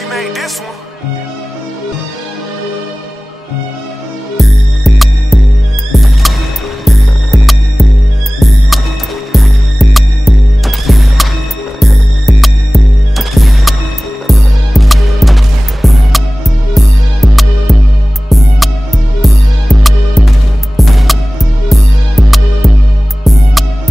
you made this one.